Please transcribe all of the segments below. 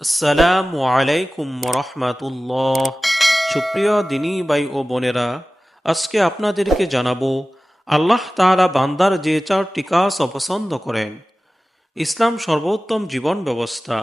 আসসালামু আলাইকুম রহমাতুল্লাহ সুপ্রিয় দিনী ভাই ও বোনেরা, আজকে আপনাদেরকে জানাব, আল্লাহ তাআলা বান্দার যে চারটি কাজ অপছন্দ করেন। ইসলাম সর্বোত্তম জীবন ব্যবস্থা,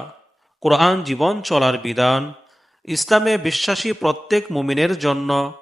কোরআন জীবন চলার বিধান, ইসলামে বিশ্বাসী প্রত্যেক মুমিনের জন্য,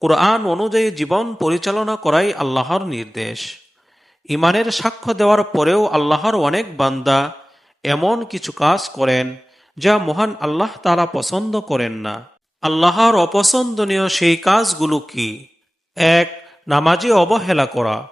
কোরআন অনুযায়ী জীবন পরিচালনা করাই আল্লাহর নির্দেশ। ইমানের সাক্ষ্য দেওয়ার পরেও আল্লাহর অনেক বান্দা এমন কিছু কাজ করেন যা মহান আল্লাহ তারা পছন্দ করেন না। আল্লাহর অপছন্দনীয় সেই কাজগুলো কি? এক, নামাজে অবহেলা করা।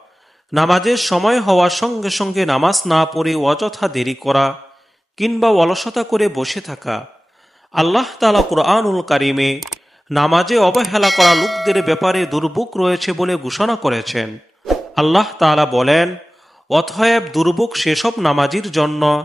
নামাজের সময় হওয়ার সঙ্গে সঙ্গে নামাজ না পড়ে অযথা দেরি করা কিংবা অলসতা করে বসে থাকা। আল্লাহ তালা কুরআনুল কারিমে নামাজে অবহেলা করা লোকদের ব্যাপারে দুর্ভোগ রয়েছে বলে ঘোষণা করেছেন। আল্লাহ তাআলা বলেন অথয়েব দুর্ভোগ সেসব নামাজির জন্য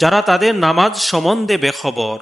যারা তাদের নামাজ সম্বন্ধে বেখবর।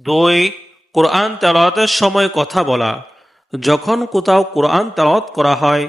দুই, কোরআন তেলাওয়াতের সময় কথা বলা। যখন কোথাও কোরআন তেলাওয়াত করা হয়,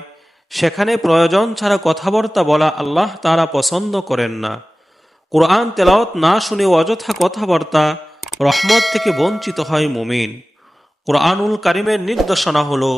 সেখানে প্রয়োজন ছাড়া কথাবার্তা বলা আল্লাহ তারা পছন্দ করেন না। কোরআন তেলাওয়াত না শুনে অযথা কথাবার্তা রহমত থেকে বঞ্চিত হয় মুমিন। কোরআনুল কারিমের নির্দেশনা হলো,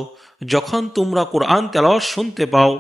যখন তোমরা কোরআন তেলাওয়াত শুনতে পাও,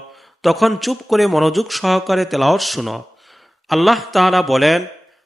তখন চুপ করে মনোযোগ সহকারে তেলাওয়াত শুনো। আল্লাহ তাআলা বলেন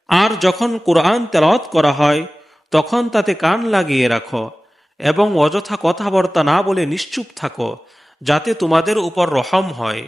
আর যখন কোরআন তেলাওয়াত করা হয়, তখন তাতে কান লাগিয়ে রাখো এবং অযথা কথাবার্তা না বলে নিশ্চুপ থাকো, যাতে তোমাদের উপর রহম হয়।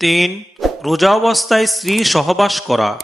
তিন রোজা অবস্থায় স্ত্রী সহবাস করা।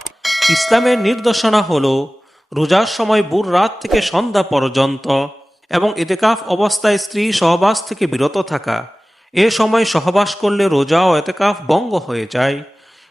ইসলামের নির্দেশনা হল, রোজার সময় বুর রাত থেকে সন্ধ্যা পর্যন্ত এবং এতেকাফ অবস্থায় স্ত্রী সহবাস থেকে বিরত থাকা। এ সময় সহবাস করলে রোজা ও এতেকাফ ভঙ্গ হয়ে যায়।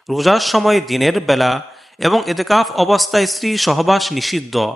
রোজার সময় দিনের বেলা এবং এতেকাফ অবস্থায় স্ত্রী সহবাস নিষিদ্ধ।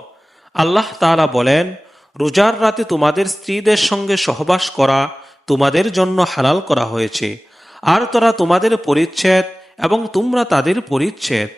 আল্লাহ তাআলা বলেন, রোজার রাতে তোমাদের স্ত্রীদের সঙ্গে সহবাস করা তোমাদের জন্য হালাল করা হয়েছে। আর তোরা তোমাদের পরিচ্ছেদ এবং তোমরা তাদের পরিচ্ছেদ।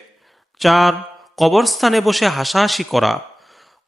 চার, কবরস্থানে বসে হাসাহাসি করা।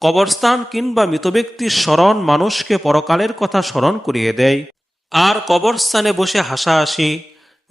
কবরস্থান কিংবা মৃত ব্যক্তির স্মরণ মানুষকে পরকালের কথা স্মরণ করিয়ে দেয়। আর কবরস্থানে বসে হাসাহাসি,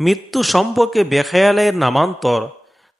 মৃত্যু সম্পর্কে বেখেয়ালের নামান্তর।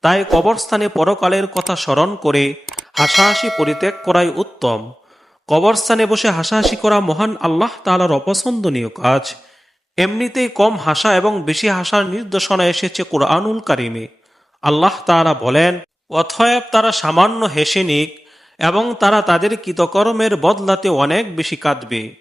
তাই কবরস্থানে পরকালের কথা স্মরণ করে হাসাহাসি পরিত্যাগ করাই উত্তম। কবরস্থানে বসে হাসাহাসি করা মহান আল্লাহ তালার অপছন্দনীয় কাজ। এমনিতেই কম হাসা এবং বেশি হাসার নির্দেশনা এসেছে কোরআনুল কারিমে। আল্লাহ তাআলা বলেন অথয়েব তারা সামান্য হেসে নিক এবং তারা তাদের কৃতকর্মের বদলাতে অনেক বেশি কাঁদবে।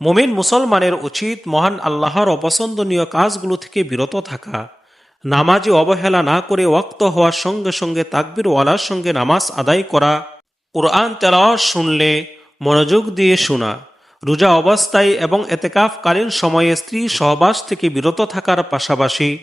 মুমিন মুসলমানের উচিত মহান আল্লাহর অপছন্দনীয় কাজগুলো থেকে বিরত থাকা। নামাজে অবহেলা না করে ওয়াক্ত হওয়ার সঙ্গে সঙ্গে তাকবির ওয়ালার সঙ্গে নামাজ আদায় করা, কোরআন তেলাওয়াত শুনলে মনোযোগ দিয়ে শোনা, রোজা অবস্থায় এবং এতেকাফকালীন সময়ে স্ত্রী সহবাস থেকে বিরত থাকার পাশাপাশি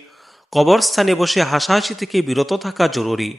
কবরস্থানে বসে হাসাহাসি থেকে বিরত থাকা জরুরি।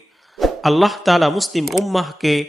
আল্লাহ তালা মুসলিম উম্মাহকে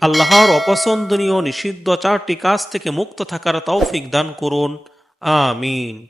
আল্লাহর অপছন্দনীয় নিষিদ্ধ চারটি কাজ থেকে মুক্ত থাকার তৌফিক দান করুন। আমিন।